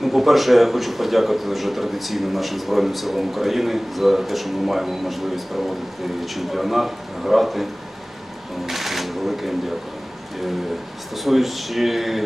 Ну, по-перше, я хочу подякувати вже традиційно нашим Збройним силам України за те, що ми маємо можливість проводити чемпіонат, грати. Велике їм дякую. Е, Стосуючи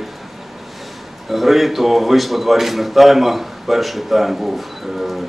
гри, то вийшло два різних тайма. Перший тайм був е,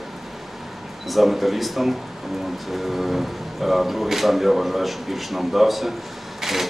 за металістом, е, а другий тайм я вважаю, що більш нам дався.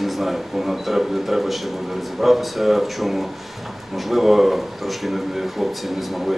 Не знаю, треба ще буде розібратися в чому. Можливо, трошки хлопці не змогли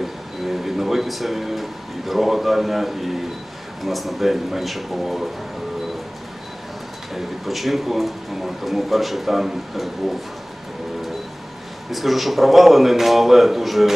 відновитися, е, і дорога дальня, і у нас на день менше було е, е, відпочинку. Тому перший тайм е, був, не скажу, що провалений, ну, але дуже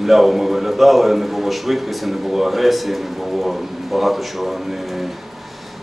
мляво ми виглядали, не було швидкості, не було агресії, не було багато чого не,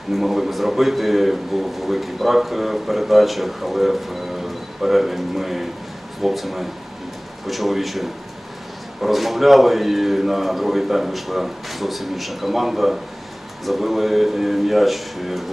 не могли ми зробити. Був великий брак в передачах, але в перерві ми хлопцями по чоловічі порозмовляли і на другий тайм вийшла зовсім інша команда. Забили е, м'яч,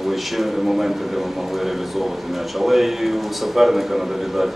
були ще моменти, де ми могли реалізовувати м'яч, але і у суперника треба віддати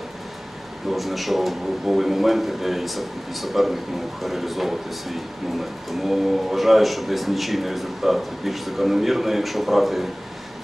Должне, що були моменти, де і суперник мог реалізовувати свій момент. Тому вважаю, що десь нічийний результат більш закономірний, якщо брати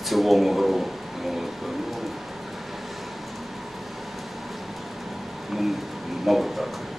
в цілому гру. Ну, ну, мабуть, так.